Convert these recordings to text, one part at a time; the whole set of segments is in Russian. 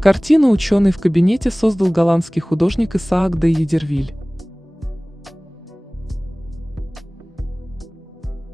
Картину ученый в кабинете создал голландский художник Исаак де Едервиль.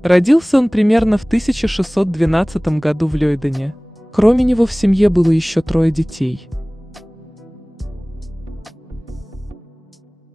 Родился он примерно в 1612 году в Лейдене. Кроме него в семье было еще трое детей.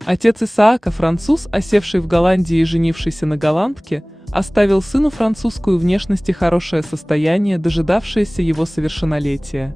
Отец Исаака, француз, осевший в Голландии и женившийся на голландке, оставил сыну французскую внешность и хорошее состояние, дожидавшееся его совершеннолетия.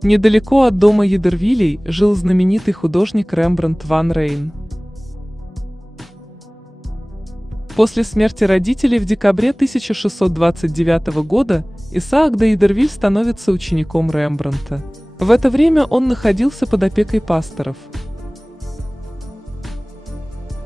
Недалеко от дома Едервилей жил знаменитый художник Рембрандт ван Рейн. После смерти родителей в декабре 1629 года Исаак де Идервиль становится учеником Рембрандта. В это время он находился под опекой пасторов.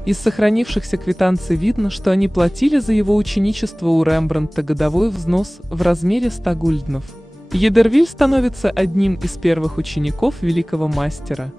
Из сохранившихся квитанций видно, что они платили за его ученичество у Рембрандта годовой взнос в размере 100 гульднов. Едервиль становится одним из первых учеников великого мастера.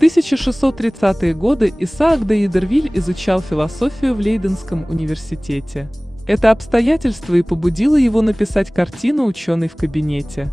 1630-е годы Исаак де Идервиль изучал философию в Лейденском университете. Это обстоятельство и побудило его написать картину «Ученый в кабинете».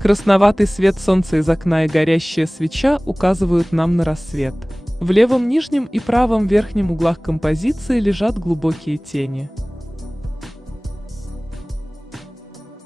Красноватый свет солнца из окна и горящая свеча указывают нам на рассвет. В левом нижнем и правом верхнем углах композиции лежат глубокие тени.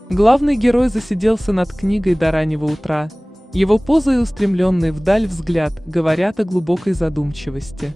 Главный герой засиделся над книгой до раннего утра. Его поза и устремленный вдаль взгляд говорят о глубокой задумчивости.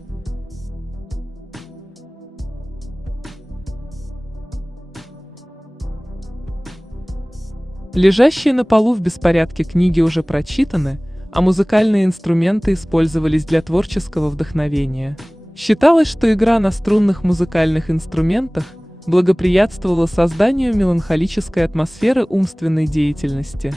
Лежащие на полу в беспорядке книги уже прочитаны, а музыкальные инструменты использовались для творческого вдохновения. Считалось, что игра на струнных музыкальных инструментах благоприятствовало созданию меланхолической атмосферы умственной деятельности.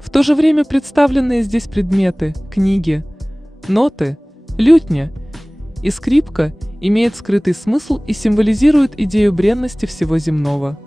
В то же время представленные здесь предметы, книги, ноты, лютня и скрипка имеют скрытый смысл и символизируют идею бренности всего земного.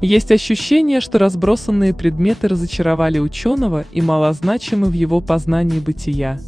Есть ощущение, что разбросанные предметы разочаровали ученого и малозначимы в его познании бытия.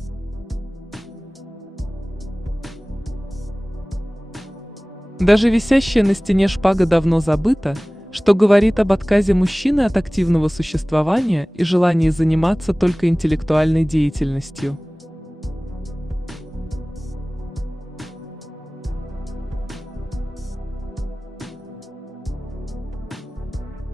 Даже висящая на стене шпага давно забыта, что говорит об отказе мужчины от активного существования и желании заниматься только интеллектуальной деятельностью.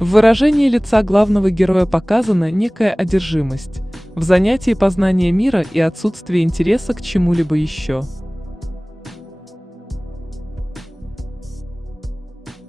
В выражении лица главного героя показана некая одержимость, в занятии познания мира и отсутствие интереса к чему-либо еще.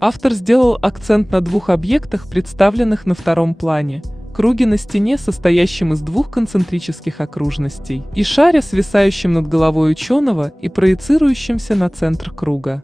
Автор сделал акцент на двух объектах, представленных на втором плане – круге на стене, состоящем из двух концентрических окружностей, и шаре, свисающем над головой ученого и проецирующимся на центр круга.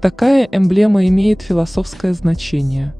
Такая эмблема имеет философское значение.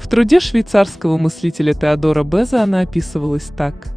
В труде швейцарского мыслителя Теодора Беза она описывалась так.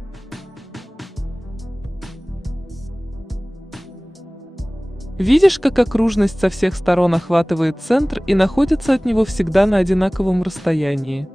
Видишь, как окружность со всех сторон охватывает центр и находится от него всегда на одинаковом расстоянии.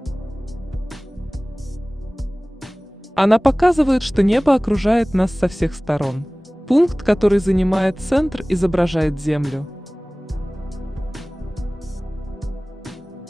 Она показывает, что небо окружает нас со всех сторон. Пункт, который занимает центр, изображает Землю.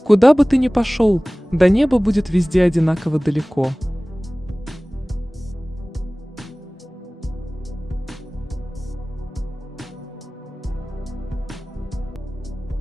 Куда бы ты ни пошел, до неба будет везде одинаково далеко.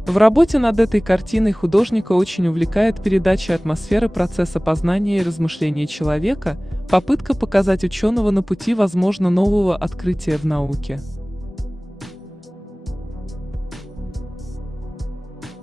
В работе над этой картиной художника очень увлекает передача атмосферы процесса познания и размышления человека, попытка показать ученого на пути возможно нового открытия в науке.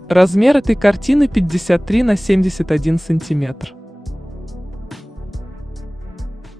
Размер этой картины 53 на 71 сантиметр.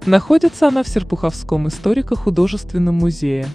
Находится она в Серпуховском историко-художественном музее.